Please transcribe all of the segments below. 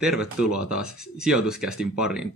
tervetuloa taas sijoituskästin pariin.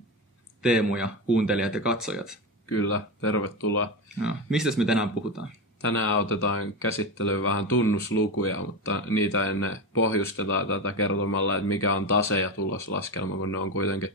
Teemu ja kuuntelijat ja katsojat. Kyllä, tervetuloa. No, mistä me tänään puhutaan? Tänään otetaan käsittelyyn vähän tunnuslukuja, mutta niitä ennen pohjustetaan tätä kertomalla, että mikä on tase ja tuloslaskelma, kun ne on kuitenkin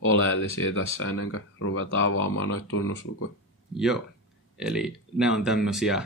oleellisia tässä ennen kuin ruvetaan avaamaan noita tunnuslukuja. Joo, eli ne on tämmöisiä,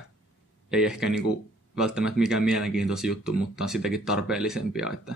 ei ehkä niinku välttämättä mikään mielenkiintoisia juttu, mutta sitäkin tarpeellisempia, että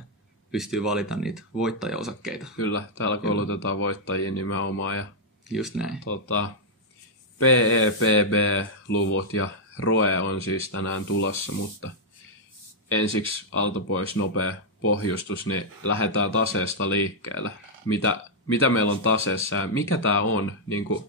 pystyy valita niitä voittajaosakkeita. Kyllä, täällä koulutetaan voittajia nimenomaan ja Just näin. tota, PEPB-luvut ja ROE on siis tänään tulossa, mutta ensiksi alta pois nopea pohjustus, niin lähdetään taseesta liikkeelle. Mitä, mitä meillä on taseessa ja mikä tämä on, niin kuin,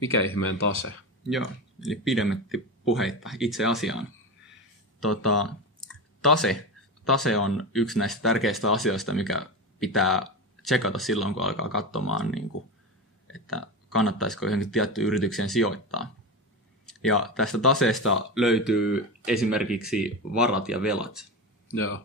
mikä ihmeen tase? Joo, eli pidemmätti puheitta itse asiaan. Tota, tase, tase on yksi näistä tärkeistä asioista, mikä pitää tsekata silloin, kun alkaa katsomaan, niin kuin, että kannattaisiko johonkin tiettyyn yritykseen sijoittaa. Ja tästä taseesta löytyy esimerkiksi varat ja velat. Joo.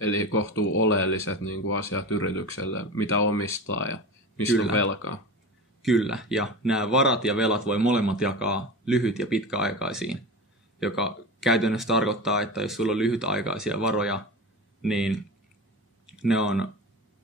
Eli kohtuu oleelliset niin kuin asiat yritykselle, mitä omistaa ja mistä Kyllä. on velkaa. Kyllä, ja nämä varat ja velat voi molemmat jakaa lyhyt- ja pitkäaikaisiin, joka käytännössä tarkoittaa, että jos sulla on lyhytaikaisia varoja, niin ne on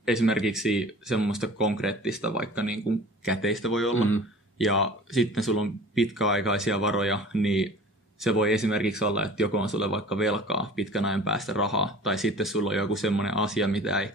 esimerkiksi semmoista konkreettista, vaikka niin kuin käteistä voi olla, Mm. ja sitten sulla on pitkäaikaisia varoja, niin se voi esimerkiksi olla, että joko on sulle vaikka velkaa pitkän ajan päästä rahaa, tai sitten sulla on joku semmoinen asia, mitä ei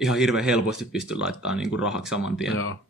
ihan hirveän helposti pysty laittamaan niin kuin rahaksi saman tien. Joo.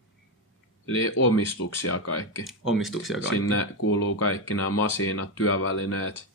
Eli omistuksia kaikki. Omistuksia kaikki. Sinne kuuluu kaikki nämä masiinat, työvälineet,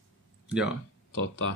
Joo, tota,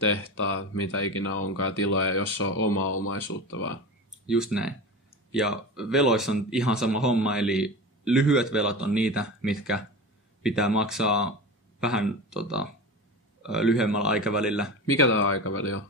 tehtaat, mitä ikinä onkaan, tiloja, jos on omaa omaisuutta vaan. just näin. Ja veloissa on ihan sama homma, eli lyhyet velat on niitä, mitkä pitää maksaa vähän tota, lyhyemmällä aikavälillä. Mikä tämä aikaväli on?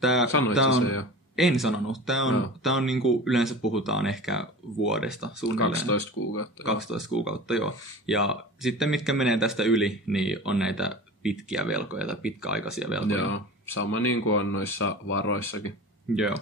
Tää, Sanoit tää on, sen jo? En sanonut. Tämä on, Joo. tää on niin kuin yleensä puhutaan ehkä vuodesta suunnilleen. 12 kuukautta. 12 kuukautta, joo. Ja sitten mitkä menee tästä yli, niin on näitä pitkiä velkoja tai pitkäaikaisia velkoja. Joo. Sama niin kuin on noissa varoissakin. Joo.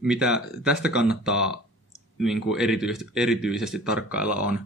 Mitä tästä kannattaa niin kuin erityisesti, erityisesti tarkkailla on,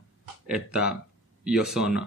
että jos on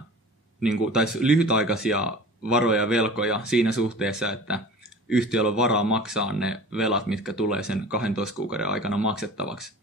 niin kuin, tai lyhytaikaisia varoja ja velkoja siinä suhteessa, että yhtiöllä on varaa maksaa ne velat, mitkä tulee sen 12 kuukauden aikana maksettavaksi.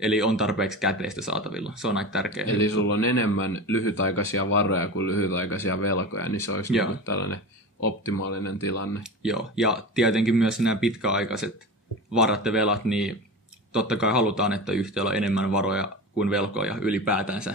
Eli on tarpeeksi käteistä saatavilla. Se on aika tärkeä. Eli sulla on enemmän lyhytaikaisia varoja kuin lyhytaikaisia velkoja, niin se olisi Joo. niin tällainen optimaalinen tilanne. Joo, ja tietenkin myös nämä pitkäaikaiset varat ja velat, niin totta kai halutaan, että yhtiöllä on enemmän varoja kuin velkoja ylipäätänsä.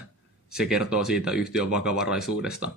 Se kertoo siitä yhtiön vakavaraisuudesta,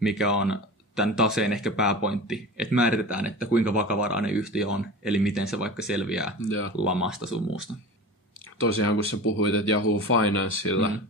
mikä on tämän taseen ehkä pääpointti, että määritetään, että kuinka vakavarainen yhtiö on, eli miten se vaikka selviää Joo. lamasta sun muusta. Tosiaan kun sä puhuit, että Yahoo Financeilla mm.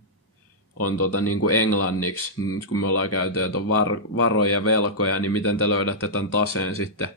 on tota, niin kuin englanniksi, niin kun me ollaan käyty, että on var, varoja ja velkoja, niin miten te löydätte tämän taseen sitten,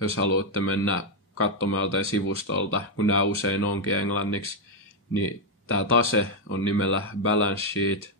jos haluatte mennä katsomaan joltain sivustolta, kun nämä usein onkin englanniksi, niin tämä tase on nimellä balance sheet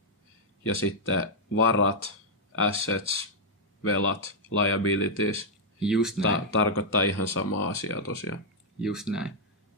ja sitten varat, assets, velat, liabilities. Just näin. Ta- tarkoittaa ihan samaa asiaa tosiaan. Just näin.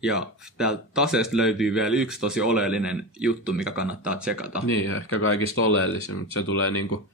Ja täältä taseesta löytyy vielä yksi tosi oleellinen juttu, mikä kannattaa tsekata. Niin, ehkä kaikista oleellisin, mutta se tulee niinku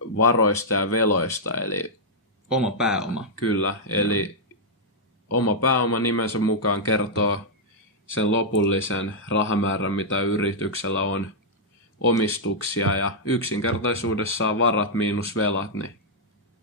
varoista ja veloista, eli Oma pääoma. kyllä, eli oma pääoma nimensä mukaan kertoo sen lopullisen rahamäärän, mitä yrityksellä on omistuksia, ja yksinkertaisuudessaan varat miinus velat, niin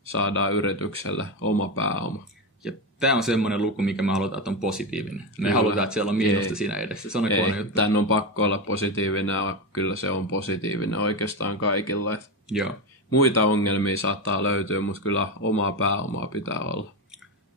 saadaan yritykselle oma pääoma. Ja tämä on semmoinen luku, mikä me halutaan, että on positiivinen. Me Kyllä. halutaan, että siellä on miinusta siinä edessä. Se on Ei, juttu. tän on pakko olla positiivinen, ja kyllä se on positiivinen oikeastaan kaikilla. Joo, muita ongelmia saattaa löytyä, mutta kyllä omaa pääomaa pitää olla.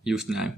just näin.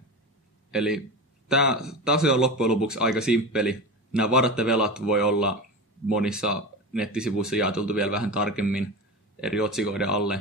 Eli tämä tase on loppujen lopuksi aika simppeli. Nämä varat ja velat voi olla monissa nettisivuissa jaoteltu vielä vähän tarkemmin eri otsikoiden alle.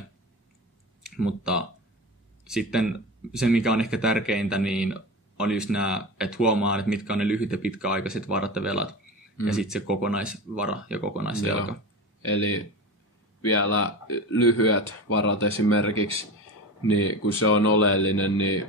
Mutta sitten se, mikä on ehkä tärkeintä, niin on just nämä, että huomaa, että mitkä on ne lyhyt ja pitkäaikaiset varat ja velat. Mm. Ja sitten se kokonaisvara ja kokonaisvelka. Joo. Eli vielä lyhyet varat esimerkiksi, niin kun se on oleellinen, niin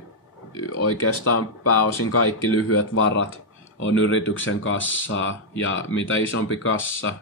oikeastaan pääosin kaikki lyhyet varat on yrityksen kassaa ja mitä isompi kassa,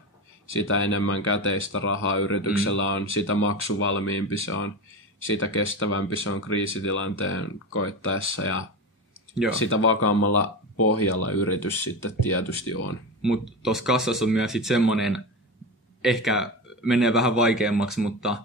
sitä enemmän käteistä rahaa yrityksellä mm. on, sitä maksuvalmiimpi se on, sitä kestävämpi se on kriisitilanteen koittaessa ja Joo. sitä vakaammalla pohjalla yritys sitten tietysti on. Mutta tuossa kassassa on myös sitten semmoinen, ehkä menee vähän vaikeammaksi, mutta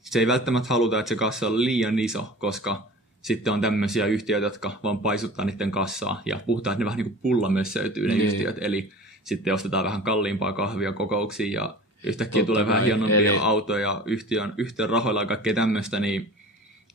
se ei välttämättä haluta, että se kassa on liian iso, koska sitten on tämmöisiä yhtiöitä, jotka vaan paisuttaa niiden kassaa ja puhutaan, että ne vähän niin kuin pulla myös söytyy ne niin. yhtiöt, eli sitten ostetaan vähän kalliimpaa kahvia kokouksiin ja yhtäkkiä Totta tulee vähän hienompia eli... autoja yhtiön, yhtiön rahoilla ja kaikkea tämmöistä, niin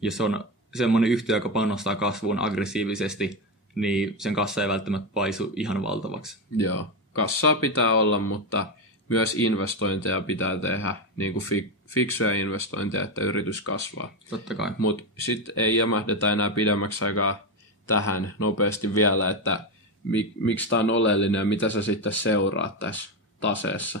jos on semmoinen yhtiö, joka panostaa kasvuun aggressiivisesti, niin sen kassa ei välttämättä paisu ihan valtavaksi. Joo, kassaa pitää olla, mutta myös investointeja pitää tehdä, niin kuin fiksuja investointeja, että yritys kasvaa. Totta kai. Mutta sitten ei jämähdetä enää pidemmäksi aikaa tähän nopeasti vielä, että mik, miksi tämä on oleellinen ja mitä sä sitten seuraat tässä taseessa?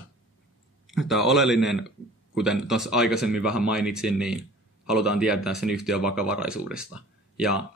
Tämä oleellinen, kuten tuossa aikaisemmin vähän mainitsin, niin halutaan tietää sen yhtiön vakavaraisuudesta. Ja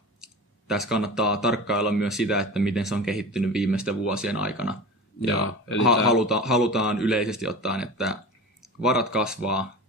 tässä kannattaa tarkkailla myös sitä, että miten se on kehittynyt viimeisten vuosien aikana. Ja, ja eli ha- tämä... haluta, halutaan yleisesti ottaen, että varat kasvaa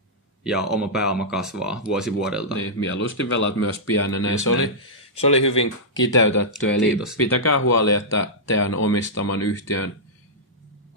ja oma pääoma kasvaa vuosi vuodelta. Niin, mieluusti velat myös pienenee. Se oli, se oli hyvin kiteytetty, eli Kiitos. pitäkää huoli, että teidän omistaman yhtiön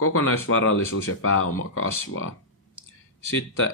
kokonaisvarallisuus ja pääoma kasvaa. Sitten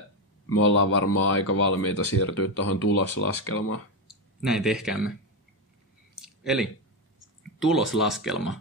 me ollaan varmaan aika valmiita siirtyä tuohon tuloslaskelmaan. Näin tehkäämme. Eli tuloslaskelma.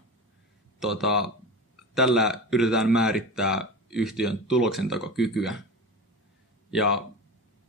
Tota, tällä yritetään määrittää yhtiön tuloksentekokykyä. Ja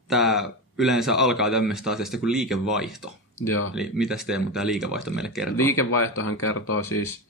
tämä yleensä alkaa tämmöistä asiasta kuin liikevaihto. Joo. Eli mitä Teemu tämä liikevaihto meille kertoo? Liikevaihtohan kertoo siis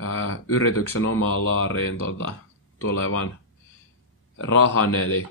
ää, yrityksen omaan laariin tota, tulevan rahan, eli,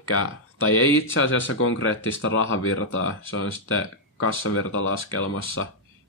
tai ei itse asiassa konkreettista rahavirtaa, se on sitten kassavirtalaskelmassa,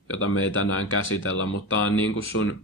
jota me ei tänään käsitellä, mutta on niin kuin sun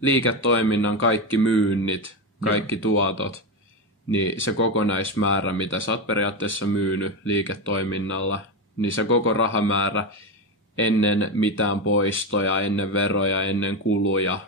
liiketoiminnan kaikki myynnit, kaikki tuotot, niin se kokonaismäärä, mitä sä oot periaatteessa myynyt liiketoiminnalla, niin se koko rahamäärä ennen mitään poistoja, ennen veroja, ennen kuluja.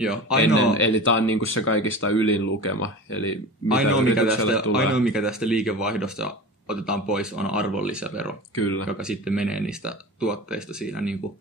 Joo, ainoa, ennen, eli tämä on niinku se kaikista ylin lukema. Eli mitä ainoa, mikä tästä, tulee. ainoa, mikä tästä liikevaihdosta otetaan pois, on arvonlisävero, Kyllä. joka sitten menee niistä tuotteista siinä niin kuin,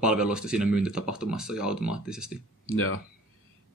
palveluista siinä myyntitapahtumassa jo automaattisesti. Joo.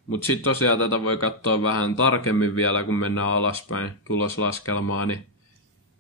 Mutta sitten tosiaan tätä voi katsoa vähän tarkemmin vielä, kun mennään alaspäin tuloslaskelmaa, niin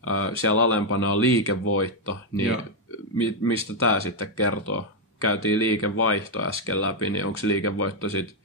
ö, siellä alempana on liikevoitto, niin Joo. mi- mistä tämä sitten kertoo? Käytiin liikevaihto äsken läpi, niin onko liikevoitto sitten,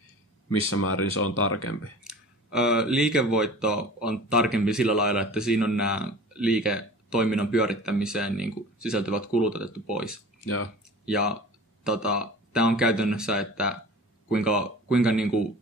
missä määrin se on tarkempi? Ö, liikevoitto on tarkempi sillä lailla, että siinä on nämä liiketoiminnan pyörittämiseen niin kuin sisältyvät kulut otettu pois. Joo. Ja tota, tämä on käytännössä, että kuinka, kuinka niin kuin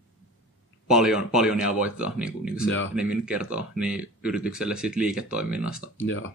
paljon, paljon jää voittaa, niin kuin, niin kuin se Joo. nimi nyt kertoo, niin yritykselle siitä liiketoiminnasta. Joo.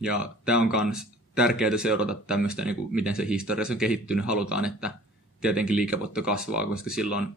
Ja tämä on myös tärkeää seurata tämmöistä, niin kuin, miten se historia on kehittynyt. Halutaan, että tietenkin liikevoitto kasvaa, koska silloin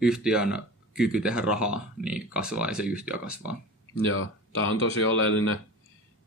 yhtiön kyky tehdä rahaa niin kasvaa ja se yhtiö kasvaa. Joo, tämä on tosi oleellinen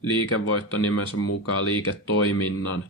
liikevoitto nimensä mukaan liiketoiminnan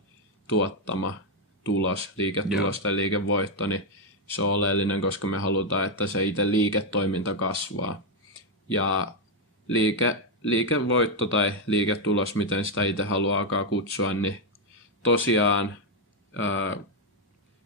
tuottama tulos, liiketulos Joo. tai liikevoitto, niin se on oleellinen, koska me halutaan, että se itse liiketoiminta kasvaa. Ja liike, liikevoitto tai liiketulos, miten sitä itse haluaakaan kutsua, niin tosiaan ää,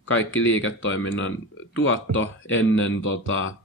kaikki liiketoiminnan tuotto ennen tota,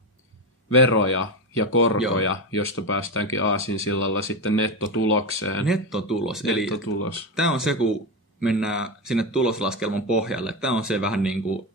veroja ja korkoja, Joo. josta päästäänkin aasin sillalla sitten nettotulokseen. Nettotulos. Nettotulos. Eli tämä on se, kun mennään sinne tuloslaskelman pohjalle. Tämä on se vähän niin kuin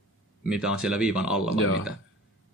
mitä on siellä viivan alla vai Joo. mitä.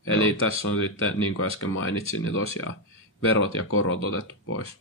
Eli Joo. tässä on sitten, niin kuin äsken mainitsin, niin tosiaan verot ja korot otettu pois.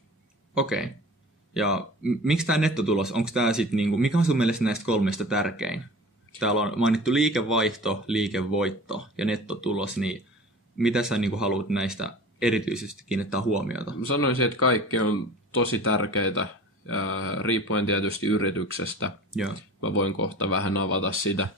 Okei. Okay. Ja miksi tämä nettotulos, onko tämä sitten, niin kuin, mikä on sun mielestä näistä kolmesta tärkein? Täällä on mainittu liikevaihto, liikevoitto ja nettotulos, niin mitä sä niin kuin, haluat näistä erityisesti kiinnittää huomiota? Mä sanoisin, että kaikki on tosi tärkeitä, riippuen tietysti yrityksestä. Joo. Mä voin kohta vähän avata sitä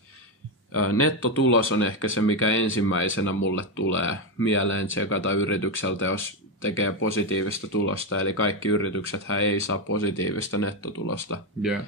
nettotulos on ehkä se, mikä ensimmäisenä mulle tulee mieleen tsekata yritykseltä, jos tekee positiivista tulosta. Eli kaikki yritykset ei saa positiivista nettotulosta. Yeah.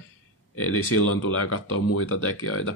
Eli silloin tulee katsoa muita tekijöitä.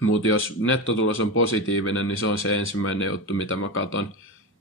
Mutta jos nettotulos on positiivinen, niin se on se ensimmäinen juttu, mitä mä katon.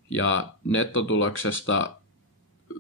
Ja nettotuloksesta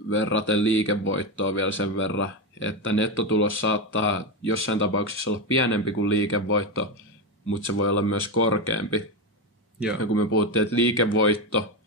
verraten liikevoittoa vielä sen verran, että nettotulos saattaa jossain tapauksessa olla pienempi kuin liikevoitto, mutta se voi olla myös korkeampi. Joo. Ja kun me puhuttiin, että liikevoitto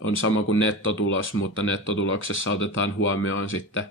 on sama kuin nettotulos, mutta nettotuloksessa otetaan huomioon sitten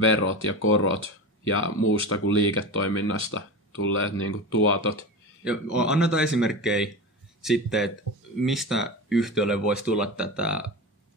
verot ja korot ja muusta kuin liiketoiminnasta tulleet niin kuin tuotot. Ja annetaan esimerkkejä sitten, että mistä yhtiölle voisi tulla tätä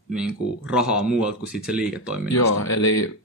niin kuin, rahaa muualta kuin siitä se liiketoiminnasta. Joo, eli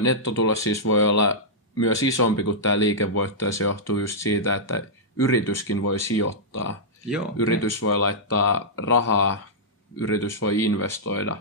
nettotulos siis voi olla myös isompi kuin tämä liikevoitto, ja se johtuu just siitä, että yrityskin voi sijoittaa. Joo, Yritys voi laittaa rahaa, yritys voi investoida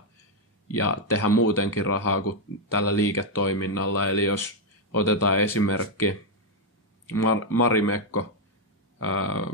ja tehdä muutenkin rahaa kuin tällä liiketoiminnalla. Eli jos otetaan esimerkki Mar- Marimekko, ää,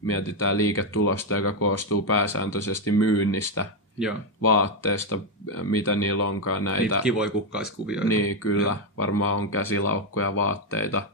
mietitään liiketulosta, joka koostuu pääsääntöisesti myynnistä, Joo. vaatteesta, mitä niillä onkaan näitä. Niitä kivoja kukkaiskuvioita. Niin, kyllä. Ja. Varmaan on käsilaukkuja, vaatteita,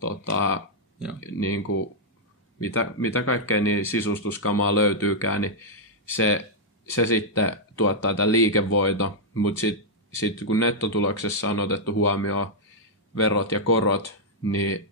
tota, Joo. niin kuin, mitä, mitä kaikkea niin sisustuskamaa löytyykään, niin se, se sitten tuottaa tämän liikevoiton, mutta sitten sit kun nettotuloksessa on otettu huomioon verot ja korot, niin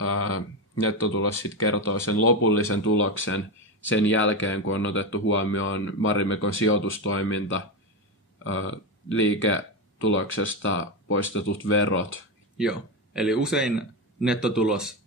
ää, nettotulos sitten kertoo sen lopullisen tuloksen sen jälkeen, kun on otettu huomioon Marimekon sijoitustoiminta, ää, liiketuloksesta poistetut verot. Joo. Eli usein nettotulos,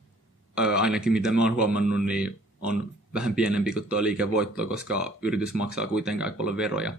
ää, ainakin mitä mä oon huomannut, niin on vähän pienempi kuin tuo liikevoitto, koska yritys maksaa kuitenkin aika paljon veroja.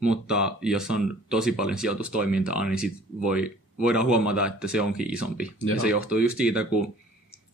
Mutta jos on tosi paljon sijoitustoimintaa, niin sit voi, voidaan huomata, että se onkin isompi. Joo. Ja se johtuu just siitä, kun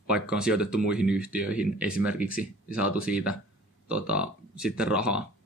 vaikka on sijoitettu muihin yhtiöihin esimerkiksi ja saatu siitä tota, sitten rahaa,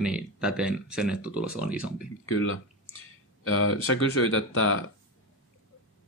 niin täten se nettotulos on isompi. Kyllä. Sä kysyit, että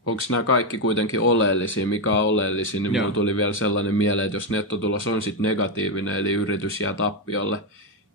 onko nämä kaikki kuitenkin oleellisia, mikä on oleellisia, niin mulla tuli vielä sellainen mieleen, että jos nettotulos on sitten negatiivinen, eli yritys jää tappiolle,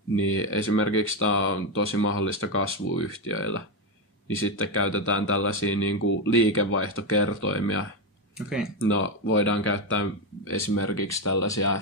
niin esimerkiksi tämä on tosi mahdollista kasvuyhtiöillä, niin sitten käytetään tällaisia niin kuin liikevaihtokertoimia. Okay. No, voidaan käyttää esimerkiksi tällaisia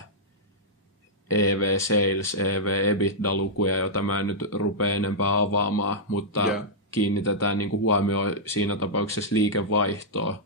EV Sales, EV EBITDA-lukuja, joita mä en nyt rupea enempää avaamaan, mutta Joo. Kiinnitetään niin kuin huomioon siinä tapauksessa liikevaihtoa.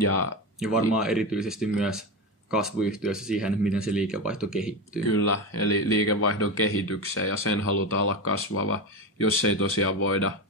Ja Ja varmaan erityisesti myös kasvuyhtiöissä siihen, miten se liikevaihto kehittyy. Kyllä, eli liikevaihdon kehitykseen ja sen halutaan olla kasvava, jos ei tosiaan voida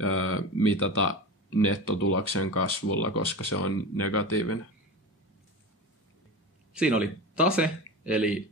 ö, mitata nettotuloksen kasvulla, koska se on negatiivinen. Siinä oli tase, eli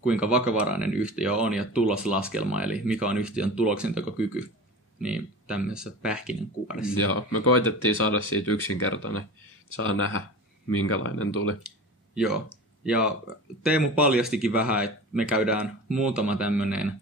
kuinka vakavarainen yhtiö on, ja tuloslaskelma, eli mikä on yhtiön tuloksentekokyky. Niin tämmöisessä pähkinänkuoressa. Joo, me koitettiin saada siitä yksinkertainen. Saa nähdä, minkälainen tuli. Joo. Ja Teemu paljastikin vähän, että me käydään muutama tämmöinen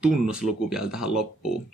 tunnusluku vielä tähän loppuun.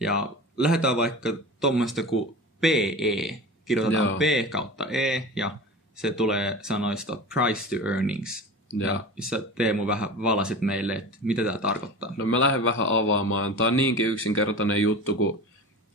Ja lähdetään vaikka tuommoista kuin PE. Kirjoitetaan Joo. P kautta E ja se tulee sanoista price to earnings. Ja sä Teemu vähän valasit meille, että mitä tämä tarkoittaa. No mä lähden vähän avaamaan. Tämä on niinkin yksinkertainen juttu kuin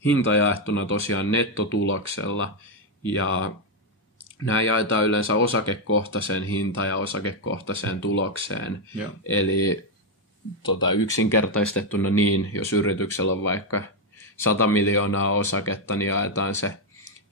hinta jaettuna tosiaan nettotuloksella. Ja nämä jaetaan yleensä osakekohtaiseen hinta- ja osakekohtaiseen tulokseen. Joo. Eli tota, yksinkertaistettuna niin, jos yrityksellä on vaikka 100 miljoonaa osaketta, niin jaetaan se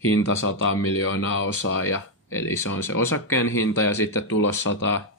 hinta 100 miljoonaa osaa, ja, eli se on se osakkeen hinta, ja sitten tulos 100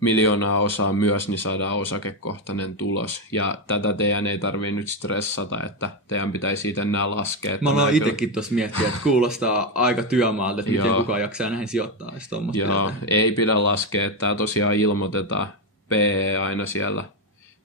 miljoonaa osaa myös, niin saadaan osakekohtainen tulos. Ja tätä teidän ei tarvitse nyt stressata, että teidän pitäisi siitä nämä laskea. Mä kyllä- itsekin tuossa miettiä, että kuulostaa aika työmaalta, että miten Joo. kukaan jaksaa näihin sijoittaa. jos Joo, pidetään. ei pidä laskea, että tämä tosiaan ilmoitetaan PE aina siellä,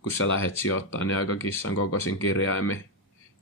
kun sä lähet sijoittaa, niin aika kissan kokoisin kirjaimin,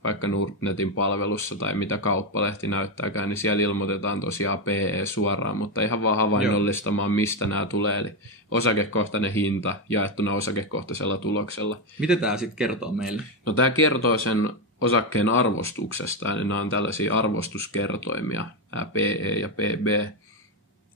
vaikka Nordnetin palvelussa tai mitä kauppalehti näyttääkään, niin siellä ilmoitetaan tosiaan PE suoraan, mutta ihan vaan havainnollistamaan, mistä nämä tulee, eli osakekohtainen hinta jaettuna osakekohtaisella tuloksella. Mitä tämä sitten kertoo meille? No tämä kertoo sen osakkeen arvostuksesta, eli nämä on tällaisia arvostuskertoimia, nämä PE ja PB.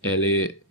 Eli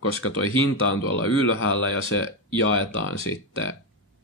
koska tuo hinta on tuolla ylhäällä ja se jaetaan sitten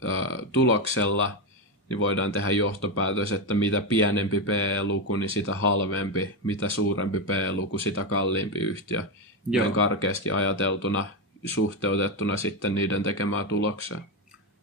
ö, tuloksella, niin voidaan tehdä johtopäätös, että mitä pienempi PE-luku, niin sitä halvempi, mitä suurempi PE-luku, sitä kalliimpi yhtiö. Joo. Näin karkeasti ajateltuna suhteutettuna sitten niiden tekemään tulokseen.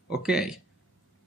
Okei.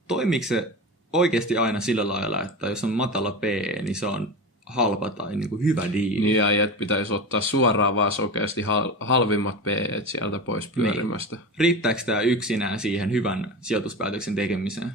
Toimiiko se oikeasti aina sillä lailla, että jos on matala PE, niin se on halpa tai niin kuin hyvä diili? Niin ja että pitäisi ottaa suoraan vaan sokeasti hal- halvimmat PE sieltä pois pyörimästä. Niin. Riittääkö tämä yksinään siihen hyvän sijoituspäätöksen tekemiseen?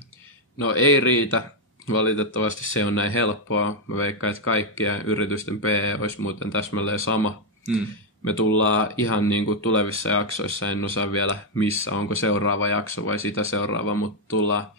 No ei riitä. Valitettavasti se on näin helppoa. Mä veikkaan, että kaikkien yritysten PE olisi muuten täsmälleen sama. Mm. Me tullaan ihan niin kuin tulevissa jaksoissa, en osaa vielä missä, onko seuraava jakso vai sitä seuraava, mutta tullaan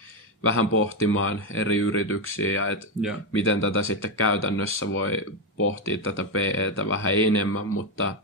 vähän pohtimaan eri yrityksiä ja et yeah. miten tätä sitten käytännössä voi pohtia tätä PEtä vähän enemmän, mutta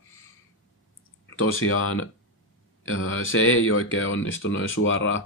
tosiaan se ei oikein onnistu noin suoraan.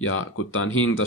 Ja kun tämä on hinta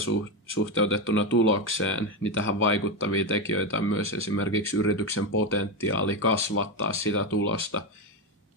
suhteutettuna tulokseen, niin tähän vaikuttavia tekijöitä on myös esimerkiksi yrityksen potentiaali kasvattaa sitä tulosta.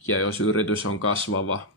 Ja jos yritys on kasvava,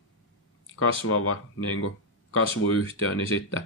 kasvava niin kuin kasvuyhtiö, niin sitten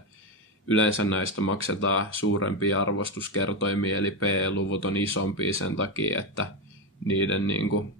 yleensä näistä maksetaan suurempia arvostuskertoimia, eli P-luvut on isompia sen takia, että niiden niin kuin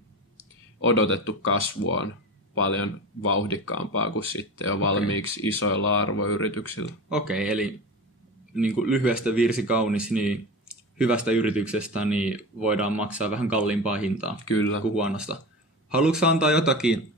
odotettu kasvu on paljon vauhdikkaampaa kuin sitten jo valmiiksi okay. isoilla arvoyrityksillä. Okei, okay, eli niin kuin lyhyestä virsi kaunis, niin hyvästä yrityksestä niin voidaan maksaa vähän kalliimpaa hintaa Kyllä. kuin huonosta. Haluatko antaa jotakin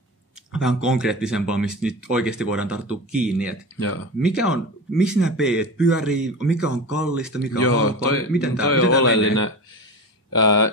vähän konkreettisempaa, mistä nyt oikeasti voidaan tarttua kiinni. Että mikä on, missä nämä p pyörii, mikä on kallista, mikä Joo, on halpaa, toi, miten tämä, toi miten on oleellinen. Menee?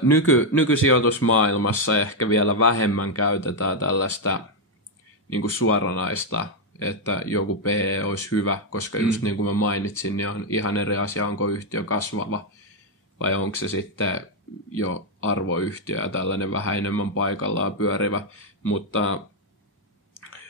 nyky, nykysijoitusmaailmassa ehkä vielä vähemmän käytetään tällaista niin kuin suoranaista, että joku PE olisi hyvä, koska just mm. niin kuin mä mainitsin, niin on ihan eri asia, onko yhtiö kasvava vai onko se sitten jo arvoyhtiö ja tällainen vähän enemmän paikallaan pyörivä. Mutta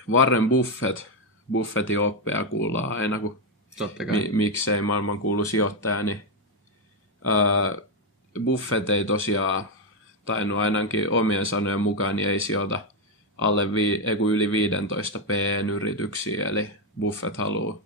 Warren Buffett, Buffettin oppeja kuullaan aina, kun mi, miksei maailman kuulu sijoittaja, niin ää, Buffett ei tosiaan tainnut ainakin omien sanojen mukaan, niin ei sijoita alle vi, ei yli 15 PE-yrityksiä, eli Buffett haluaa,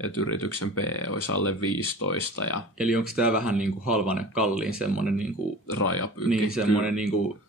että yrityksen PE olisi alle 15. Ja eli onko tämä vähän niin kuin halvan ja kalliin semmoinen niin kuin, rajapyykki? Niin, semmoinen niin kuin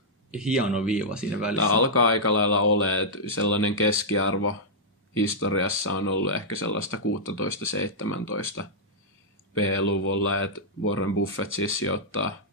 hieno viiva siinä välissä. Tämä alkaa aika lailla olemaan, että sellainen keskiarvo historiassa on ollut ehkä sellaista 16-17 P-luvulla, että Warren Buffett siis sijoittaa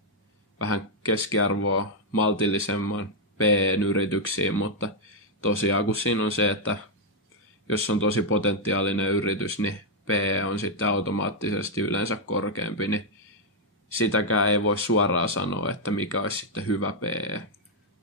vähän keskiarvoa maltillisemman P-yrityksiin, mutta tosiaan kun siinä on se, että jos on tosi potentiaalinen yritys, niin P on sitten automaattisesti yleensä korkeampi, niin sitäkään ei voi suoraan sanoa, että mikä olisi sitten hyvä PE.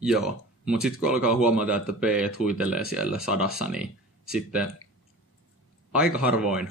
Joo, mutta sitten kun alkaa huomata, että P huitelee siellä sadassa, niin sitten aika harvoin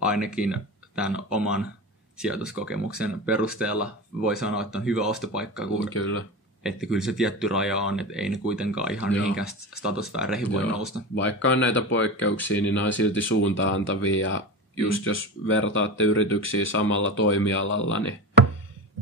ainakin tämän oman sijoituskokemuksen perusteella voi sanoa, että on hyvä ostopaikka, kun kyllä. Että kyllä se tietty raja on, että ei ne kuitenkaan ihan Joo. mihinkään statusfääreihin voi nousta. Vaikka on näitä poikkeuksia, niin ne on silti suuntaantavia ja just mm. jos vertaatte yrityksiä samalla toimialalla, niin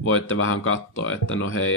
voitte vähän katsoa, että no hei,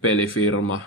pelifirma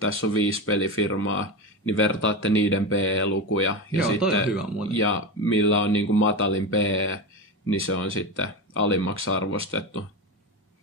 tässä on viisi pelifirmaa, niin vertaatte niiden PE-lukuja. Ja, Joo, sitten, hyvä ja millä on niin kuin matalin PE, niin se on sitten alimmaksi arvostettu.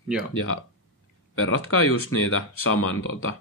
Joo. Ja verratkaa just niitä saman, tota,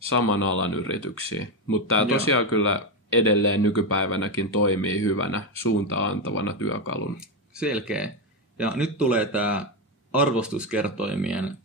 saman alan yrityksiä. Mutta tämä tosiaan kyllä edelleen nykypäivänäkin toimii hyvänä suuntaan antavana työkalun. Selkeä. Ja nyt tulee tämä arvostuskertoimien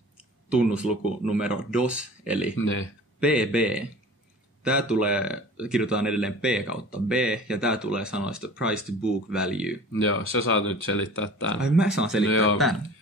tunnusluku numero DOS, eli ne. PB. Tämä tulee, kirjoitetaan edelleen P kautta B, ja tämä tulee sanoista price to book value. Joo, sä saat nyt selittää tämän. Ai mä saan selittää no joo, tämän.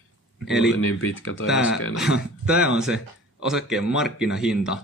Eli niin pitkä toi tämä, tämä on se osakkeen markkinahinta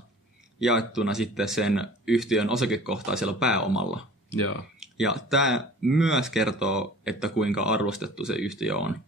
jaettuna sitten sen yhtiön osakekohtaisella pääomalla. Joo. Ja tämä myös kertoo, että kuinka arvostettu se yhtiö on.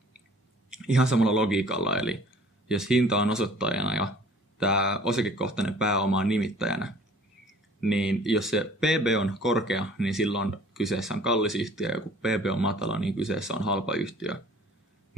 Ihan samalla logiikalla, eli jos hinta on osoittajana ja tämä osakekohtainen pääoma on nimittäjänä, niin jos se PB on korkea, niin silloin kyseessä on kallis yhtiö, ja kun PB on matala, niin kyseessä on halpa yhtiö.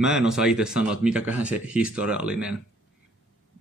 Mä en osaa itse sanoa, että mikäköhän se historiallinen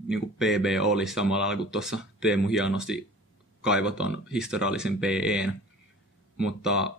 niin kuin PB oli samalla lailla kuin tuossa Teemu hienosti kaivoton historiallisen PEn. Mutta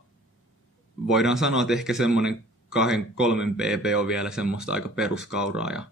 voidaan sanoa, että ehkä semmoinen kahden, kolmen PB on vielä semmoista aika peruskauraa ja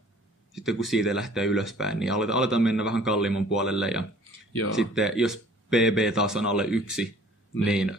sitten kun siitä lähtee ylöspäin, niin aletaan, aletaan mennä vähän kalliimman puolelle ja Joo. sitten jos PB taas on alle yksi, niin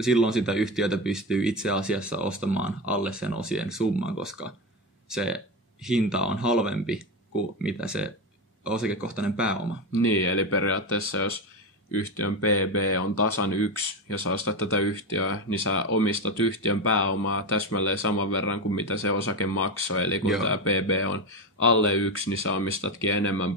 silloin sitä yhtiötä pystyy itse asiassa ostamaan alle sen osien summan, koska se hinta on halvempi kuin mitä se osakekohtainen pääoma. Niin, eli periaatteessa jos yhtiön PB on tasan yksi ja sä ostat tätä yhtiöä, niin sä omistat yhtiön pääomaa täsmälleen saman verran kuin mitä se osake maksoi. Eli kun Joo. tämä PB on alle yksi, niin sä omistatkin enemmän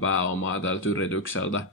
pääomaa tältä yritykseltä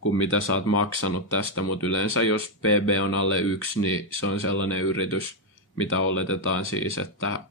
kuin mitä sä oot maksanut tästä, mutta yleensä jos PB on alle yksi, niin se on sellainen yritys, mitä oletetaan siis, että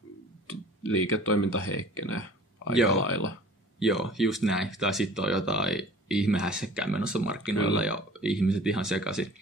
liiketoiminta heikkenee aika Joo. lailla. Joo, just näin. Tai sitten on jotain ihmehässäkkään menossa markkinoilla mm. ja ihmiset ihan sekaisin.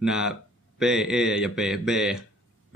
Nämä PE ja PB,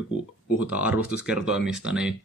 kun puhutaan arvostuskertoimista, niin,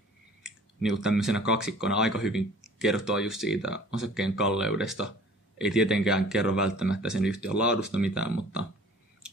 niin tämmöisenä kaksikkona aika hyvin kertoo just siitä osakkeen kalleudesta. Ei tietenkään kerro välttämättä sen yhtiön laadusta mitään, mutta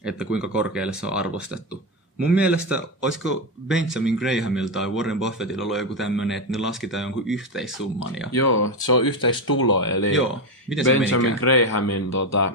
että kuinka korkealle se on arvostettu. Mun mielestä, olisiko Benjamin Grahamilla tai Warren Buffettilla ollut joku tämmöinen, että ne lasketaan jonkun yhteissumman? Ja... Joo, se on yhteistulo, eli Joo. Miten se Benjamin menikään? Grahamin tota,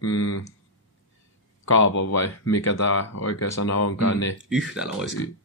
mm, kaavo vai mikä tämä oikea sana onkaan. Mm, niin, yhtälö olisi.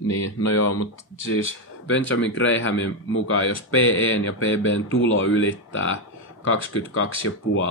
Niin, no joo, mutta siis Benjamin Grahamin mukaan, jos PEn ja PBn tulo ylittää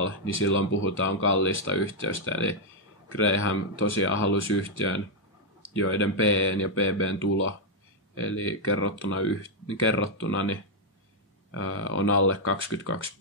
22,5, niin silloin puhutaan kallista yhtiöstä. Eli Graham tosiaan halusi yhtiön, joiden PEn ja PBn tulo, eli kerrottuna, yh, kerrottuna niin, ää, on alle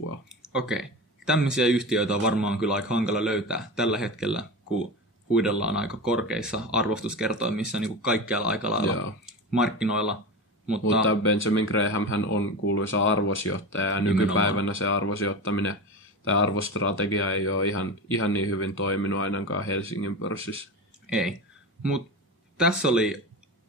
22,5. Okei. Okay. Tämmöisiä yhtiöitä on varmaan kyllä aika hankala löytää tällä hetkellä, kun huidellaan aika korkeissa arvostuskertoimissa niin kuin kaikkialla aika lailla Joo. markkinoilla. Mutta, Mutta Benjamin Graham hän on kuuluisa arvosijoittaja ja nykypäivänä se arvosijoittaminen tämä arvostrategia ei ole ihan, ihan niin hyvin toiminut ainakaan Helsingin pörssissä. Ei, mutta tässä oli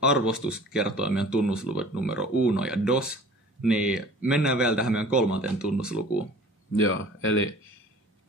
arvostuskertoimien tunnusluvut numero uno ja dos, niin mennään vielä tähän meidän kolmanteen tunnuslukuun. Joo, eli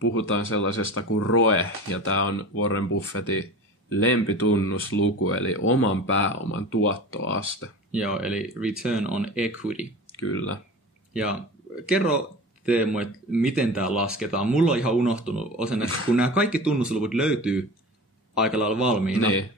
puhutaan sellaisesta kuin ROE, ja tämä on Warren Buffettin lempitunnusluku, eli oman pääoman tuottoaste. Joo, eli return on equity. Kyllä. Ja kerro Teemu, että miten tämä lasketaan. Mulla on ihan unohtunut osan, että kun nämä kaikki tunnusluvut löytyy aika lailla valmiina, niin.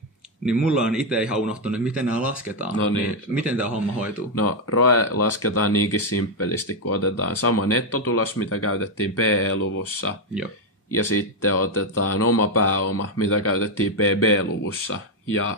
Niin mulla on itse ihan unohtunut, että miten nämä lasketaan. No niin. niin miten tämä homma hoituu? No ROE lasketaan niinkin simppelisti, kun otetaan sama nettotulos, mitä käytettiin PE-luvussa. Joo. Ja sitten otetaan oma pääoma, mitä käytettiin PB-luvussa. Ja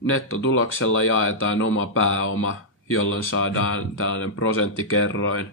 nettotuloksella jaetaan oma pääoma, jolloin saadaan tällainen prosenttikerroin,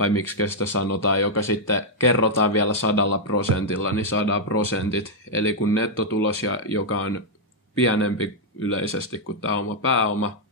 vai miksi sitä sanotaan, joka sitten kerrotaan vielä sadalla prosentilla, niin saadaan prosentit. Eli kun nettotulos, joka on pienempi yleisesti kuin tämä oma pääoma,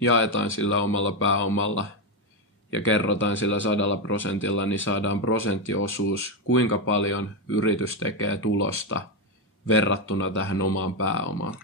jaetaan sillä omalla pääomalla ja kerrotaan sillä sadalla prosentilla, niin saadaan prosenttiosuus, kuinka paljon yritys tekee tulosta verrattuna tähän omaan pääomaan.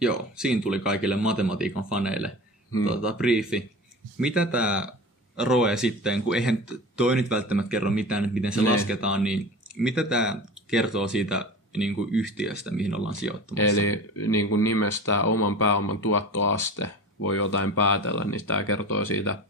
Joo, siinä tuli kaikille matematiikan faneille hmm. tuota, briefi. Mitä tämä ROE sitten, kun eihän toi nyt välttämättä kerro mitään, että miten se ne. lasketaan, niin mitä tämä kertoo siitä niin kuin yhtiöstä, mihin ollaan sijoittamassa? Eli niin kuin nimestä oman pääoman tuottoaste voi jotain päätellä, niin tämä kertoo siitä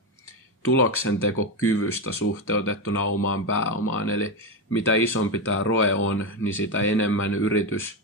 tuloksentekokyvystä suhteutettuna omaan pääomaan. Eli mitä isompi tämä ROE on, niin sitä enemmän yritys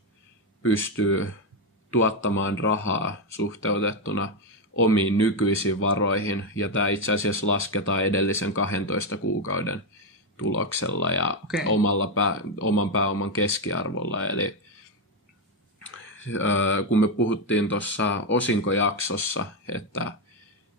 pystyy tuottamaan rahaa suhteutettuna omiin nykyisiin varoihin, ja tämä itse asiassa lasketaan edellisen 12 kuukauden tuloksella ja okay. omalla pää, oman pääoman keskiarvolla. Eli kun me puhuttiin tuossa osinkojaksossa, että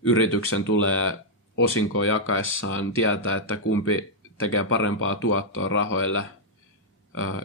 yrityksen tulee osinkoa jakaessaan tietää, että kumpi tekee parempaa tuottoa rahoille,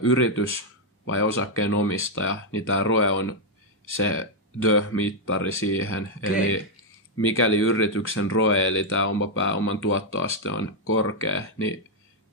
yritys vai osakkeen omistaja, niin tämä ROE on se the-mittari siihen. Okay. Eli mikäli yrityksen ROE, eli tämä oma pääoman tuottoaste on korkea, niin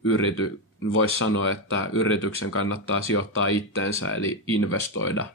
yrity, voisi sanoa, että yrityksen kannattaa sijoittaa itteensä, eli investoida.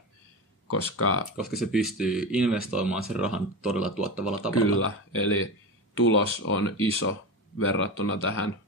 Koska, koska se pystyy investoimaan sen rahan todella tuottavalla tavalla. Kyllä, eli tulos on iso verrattuna tähän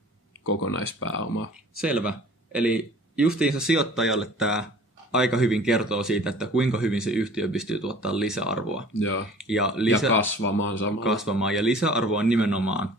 kokonaispääomaan. Selvä. Eli justiinsa sijoittajalle tämä aika hyvin kertoo siitä, että kuinka hyvin se yhtiö pystyy tuottamaan lisäarvoa. Joo. Ja, lisä, ja kasvamaan samalla. Kasvamaan. Ja lisäarvo on nimenomaan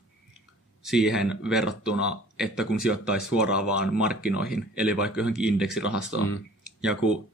siihen verrattuna, että kun sijoittaisi suoraan vaan markkinoihin, eli vaikka johonkin indeksirahastoon, mm. Ja kun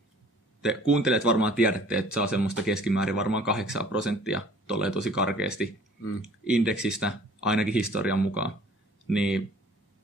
te kuuntelijat varmaan tiedätte, että saa semmoista keskimäärin varmaan 8 prosenttia, tulee tosi karkeasti mm. indeksistä, ainakin historian mukaan. Niin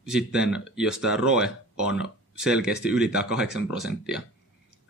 sitten jos tämä ROE on selkeästi yli tämä 8 prosenttia,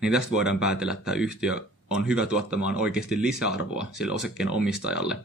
niin tästä voidaan päätellä, että tämä yhtiö on hyvä tuottamaan oikeasti lisäarvoa sille osakkeen omistajalle,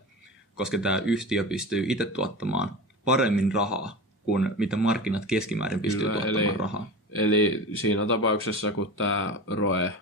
koska tämä yhtiö pystyy itse tuottamaan paremmin rahaa kuin mitä markkinat keskimäärin pystyy Kyllä, tuottamaan eli, rahaa. Eli siinä tapauksessa, kun tämä ROE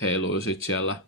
heiluu sit siellä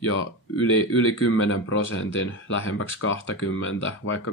jo yli, yli 10 prosentin lähempäksi 20, vaikka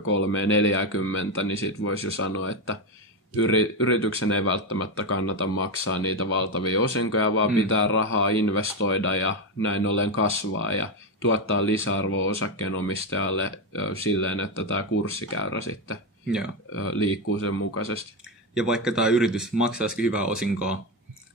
3-40, niin sitten voisi jo sanoa, että yri, yrityksen ei välttämättä kannata maksaa niitä valtavia osinkoja, vaan mm. pitää rahaa investoida ja näin ollen kasvaa ja tuottaa lisäarvoa osakkeenomistajalle silleen, että tämä kurssikäyrä sitten Joo. liikkuu sen mukaisesti. Ja vaikka tämä yritys maksaisikin hyvää osinkoa,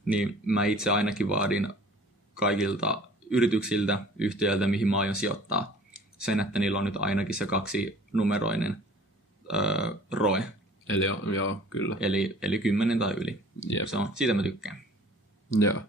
niin mä itse ainakin vaadin kaikilta yrityksiltä, yhtiöiltä, mihin mä aion sijoittaa, sen, että niillä on nyt ainakin se kaksi numeroinen öö, ROE. Eli joo, joo kyllä. Eli, eli kymmenen tai yli. Yep. Se on, siitä mä tykkään. Joo.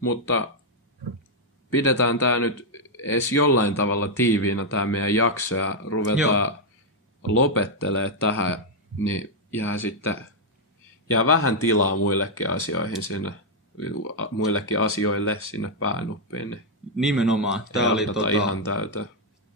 Mutta pidetään tämä nyt edes jollain tavalla tiiviinä tämä meidän jakso ja ruvetaan joo. lopettelee tähän, niin jää sitten jää vähän tilaa muillekin asioihin sinne, muillekin asioille sinne päänuppiin. Niin Nimenomaan. Tämä oli tota, ihan täytä.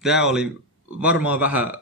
Tämä oli varmaan vähän,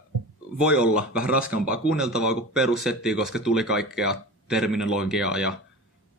voi olla vähän raskaampaa kuunneltavaa kuin perussettiä, koska tuli kaikkea terminologiaa ja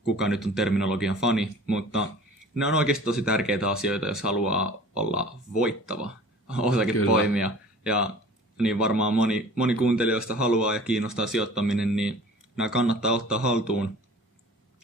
kuka nyt on terminologian fani, mutta ne on oikeasti tosi tärkeitä asioita, jos haluaa olla voittava osakepoimija. Ja niin varmaan moni, moni kuuntelijoista haluaa ja kiinnostaa sijoittaminen, niin nämä kannattaa ottaa haltuun,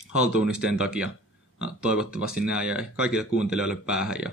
haltuun yhteen takia. Toivottavasti nämä jäi kaikille kuuntelijoille päähän ja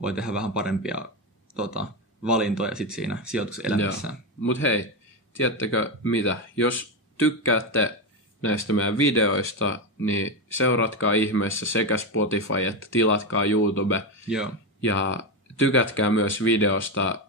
voi tehdä vähän parempia tota, valintoja sit siinä sijoituselämässä. Mutta hei, tiedättekö mitä? Jos tykkäätte näistä meidän videoista, niin seuratkaa ihmeessä sekä Spotify että tilatkaa YouTube. Joo. Ja tykätkää myös videosta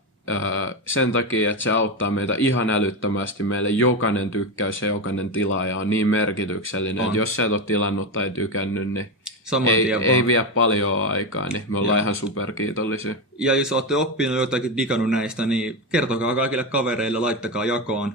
sen takia, että se auttaa meitä ihan älyttömästi. Meille jokainen tykkäys ja jokainen tilaaja on niin merkityksellinen, on. että jos sä et ole tilannut tai tykännyt, niin Saman ei, ei vie paljon aikaa, niin me ollaan Joo. ihan superkiitollisia. Ja jos olette oppinut jotakin, digannut näistä, niin kertokaa kaikille kavereille, laittakaa jakoon.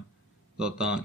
Tota,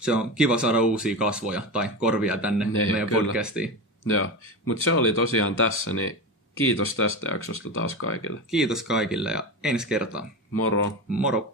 se on kiva saada uusia kasvoja tai korvia tänne niin, meidän kyllä. podcastiin. Joo, mutta se oli tosiaan tässä, niin kiitos tästä jaksosta taas kaikille. Kiitos kaikille ja ensi kertaa. Moro. Moro.